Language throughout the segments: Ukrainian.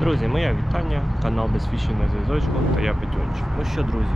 Друзі, моє вітання, канал Безфіші на зв'язочку та я Петюнчик. Ну що, друзі,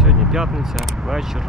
сьогодні п'ятниця, вечір,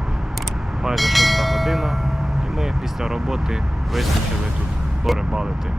майже 6 година, і ми після роботи вискочили тут порибалити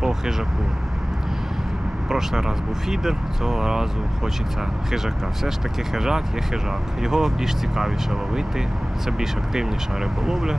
по хижаку. Прошлий раз був фідер, цього разу хочеться хижака. Все ж таки хижак є хижак. Його більш цікавіше ловити. Це більш активніша риболовля,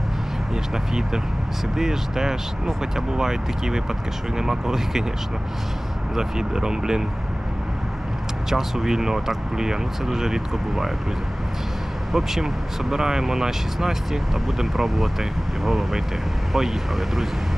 ніж на фідер. Сидиш, ждеш. Ну, хоча бувають такі випадки, що нема коли, звісно, за фідером, блін. Часу вільного так плює. Ну це дуже рідко буває, друзі. В общем, збираємо наші снасті та будемо пробувати його ловити. Поїхали, друзі.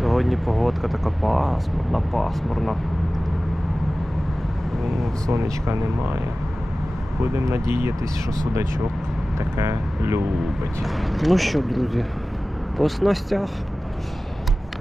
Сьогодні погодка така пасмурна, пасмурна. Ну, Сонечка немає. Будемо надіятись, що судачок таке любить. Ну що, друзі, по снастях.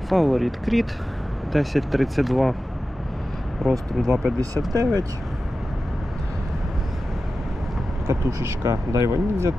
Фаворит Кріт 1032 ростом 2,59. Катушечка Daiwa Ninja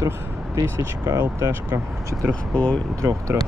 3000 ЛТшка 4,5 3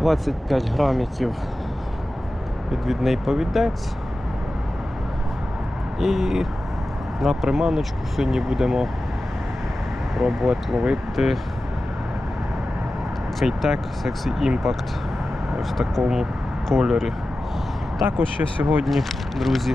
25 грамів підвідний повідець. І на приманочку сьогодні будемо пробувати ловити Кейтек Sexy Impact ось в такому кольорі. Також я сьогодні, друзі,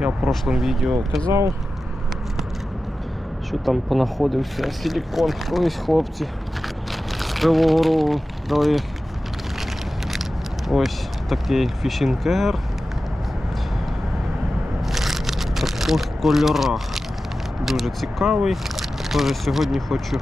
я в прошлому відео казав, що там понаходився силікон. Колись хлопці Кривого Рогу дали ось такий Air. В таких кольорах. Дуже цікавий. Тож сьогодні хочу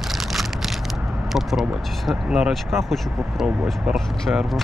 попробувати. На рачка хочу попробувати в першу чергу.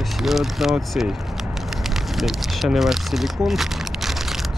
Ось на оцей. Ще не весь силікон.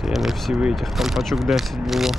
Це я не всі витяг, там пачок 10 було.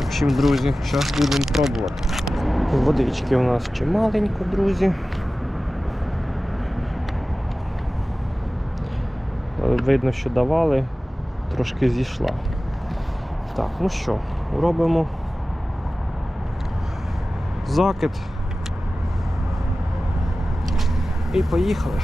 В общем, друзі, зараз будемо пробувати. Водички у нас чималенько, друзі. Видно, що давали, трошки зійшла. Так, ну що, робимо закид. І поїхали.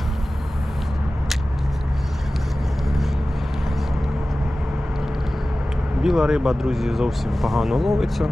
Біла риба, друзі, зовсім погано ловиться.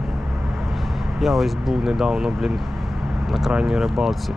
Я ось був недавно, блін, на крайній рибалці.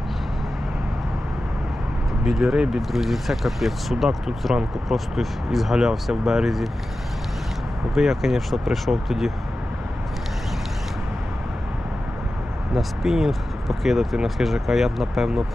В Білій рибі, друзі, це капець. Судак тут зранку просто ізгалявся в березі. Якби я, звісно, прийшов тоді на спінінг покидати на хижака, я б напевно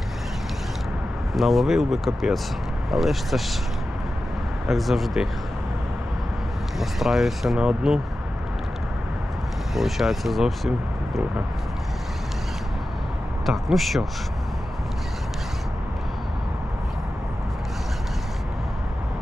наловив би капець. Але ж це ж як завжди. Настраюся на одну, виходить зовсім друга. Так, ну що ж.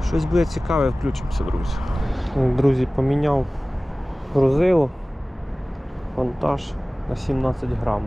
Щось буде цікаве, включимося, друзі. Друзі, поміняв грузило, вантаж на 17 грам.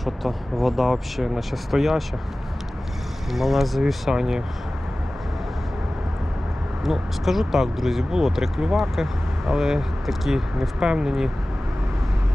Що то вода взагалі наче стояча. Мале завісання. Ну, скажу так, друзі, було три клюваки, але такі невпевнені,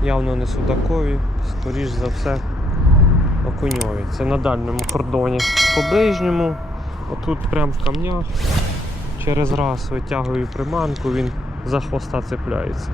явно не судакові, скоріш за все окуньові. Це на дальньому кордоні. По ближньому, отут прям в камнях, через раз витягую приманку, він за хвоста цепляється.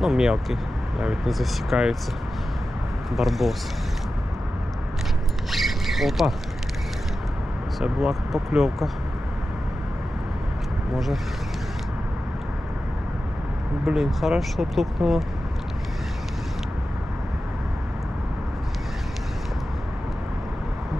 Ну, мелкий, навіть не засікається. Барбос. Опа! Це була покльовка. Може. Блін, хорошо тукнуло.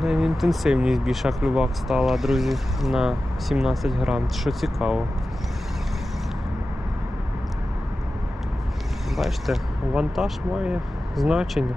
Інтенсивність більша клювак стала, друзі, на 17 грам, що цікаво. Бачите, вантаж має значення.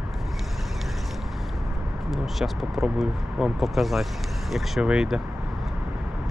Ну, зараз спробую вам показати, якщо вийде,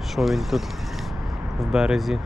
що він тут в березі.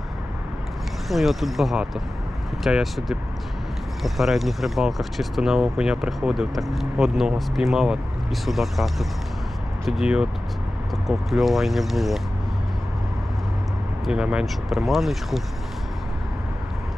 Ну його тут багато. Хоча я сюди в попередніх рибалках чисто на окуня приходив, так одного спіймав і судака тут. Тоді тут такого кльова і не було. І на меншу приманочку.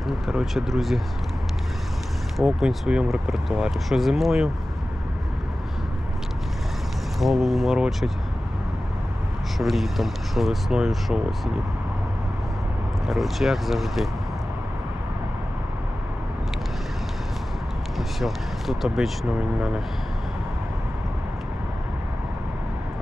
Ну, коротше, друзі, окунь в своєму репертуарі. Що зимою голову морочить, що літом, що весною, що осінню. Коротше, як завжди. Все, тут обично він в мене.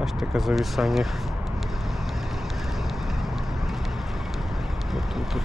Аж таке зависання. Тут, тут.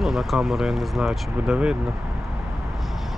Ну, на камеру я не знаю, чи буде видно.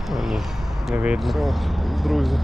Ну ні, не видно. Все, друзі.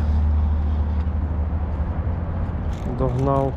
Догнав.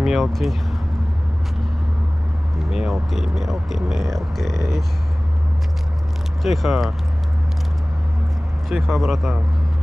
Мелкий. Мелкий, мелкий, мелкий. Тихо. Тихо, братан.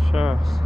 Щас.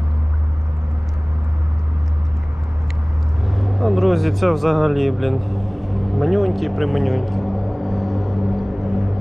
Ну, друзі, це взагалі, блін. Манюнький приманюнький.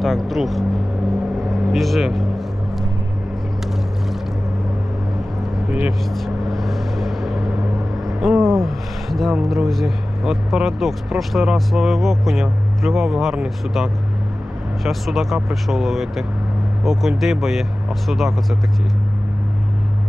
Так, друг. Біжи. Єсть. О, дам, друзі. От парадокс. Прошлий раз ловив окуня, клював гарний судак. Зараз судака прийшов ловити. Окунь дибає, а судак оце такий.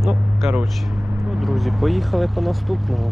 Ну, коротше. Ну, друзі, поїхали по наступному.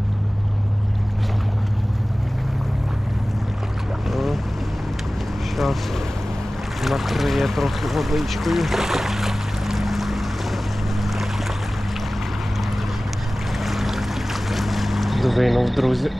Зараз накриє трохи водичкою. Двинув, друзі.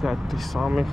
П'ять той самий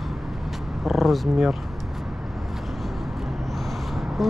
розмір. О,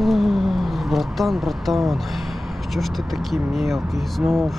братан, братан, що ж ти такий мелкий знов?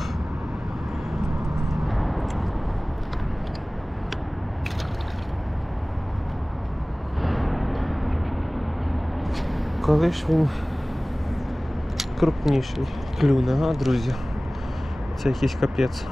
Коли ж він крупніший клюне, а, друзі? Це якийсь капець.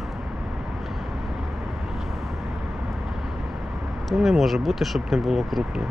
Ну не може бути, щоб не було крупного.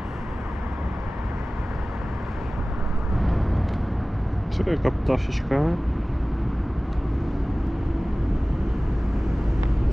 Це яка пташечка?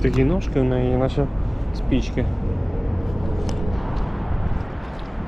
Такі ножки в неї, наче спічки.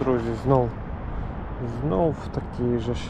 Друзі, знов. Знов такий же ж.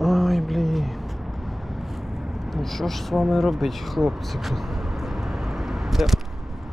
Ай, блін. Ну що ж з вами робить, хлопці? Де,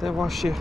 де ваші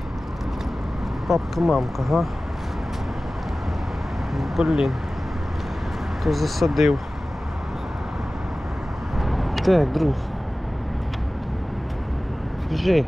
папка-мамка, га? Блін. То засадив. Так, друг. Біжи.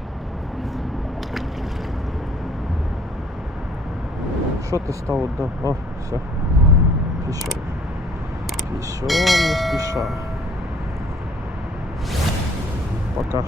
Що ти став одно? О, все. Пішов. Пішов, не спіша. Пока.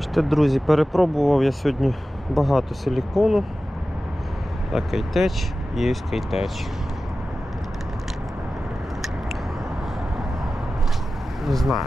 Бачите, друзі, перепробував я сьогодні багато силікону. Так, кейтеч, є кейтеч. Не знаю.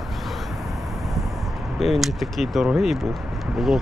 Якби він не такий дорогий був, було б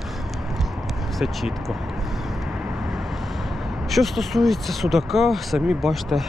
все чітко. Що стосується судака, самі бачите,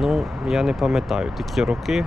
ну, я не пам'ятаю такі роки,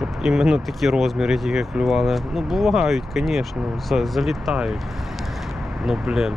щоб іменно такі розміри тільки клювали. Ну, бувають, звісно, залітають. Ну, блін.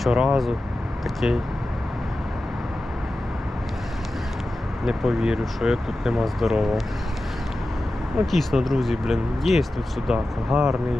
Щоразу такий. Не повірю, що я тут нема здорового. Ну, дійсно, друзі, блін, є тут судак, гарний.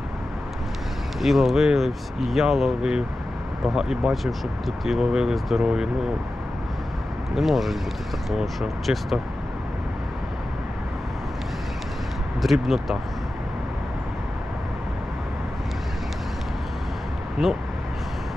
І ловили, і я ловив, і бачив, що тут і ловили здорові. Ну, не може бути такого, що чисто дрібнота. Ну,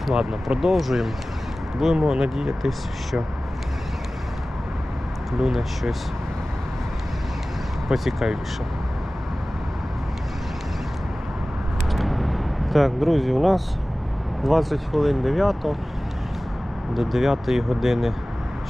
ладно, продовжуємо. Будемо надіятись, що клюне щось поцікавіше. Так, друзі, у нас 20 хвилин 9 до 9 години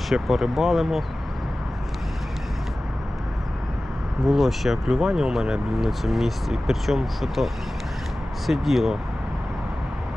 ще порибалимо. Було ще клювання у мене на цьому місці, причому що то сиділо.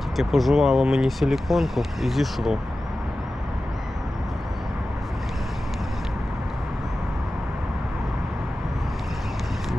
Тільки пожувало мені силіконку і зійшло.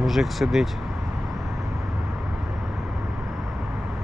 мужик сидить.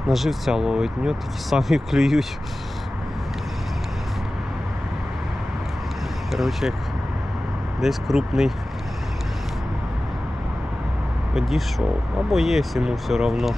На живця ловить, нього такі самі клюють. Короче, десь крупний одійшов. Або є, йому все одно.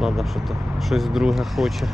Надо що-то, щось друге хоче.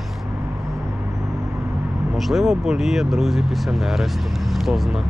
Можливо, боліє, друзі, після нересту. Хто зна.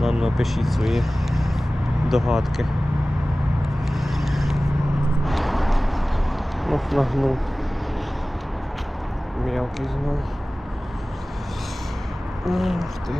Нам напишіть свої догадки. Ну, нагнув. Мелкий знову. Ух ти.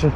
Чи.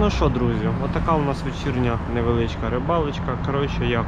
Ну що, друзі, отака у нас вечірня невеличка рибалочка. Коротше, як,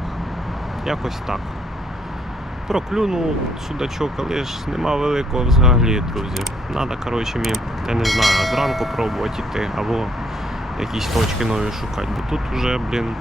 якось так. Проклюнув судачок, але ж нема великого взагалі, друзі. Надо, коротше, мені, я не знаю, зранку пробувати йти або якісь точки нові шукати. Бо тут вже, блін,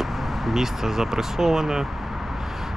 місце запресоване.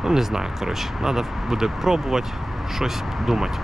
Ну не знаю, коротше, треба буде пробувати, щось думати.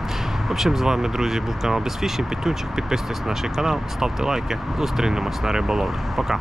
В общем, з вами, друзі, був канал Безфішінг, Петюнчик. Підписуйтесь на наш канал, ставте лайки. Зустрінемось на риболовлі. Пока.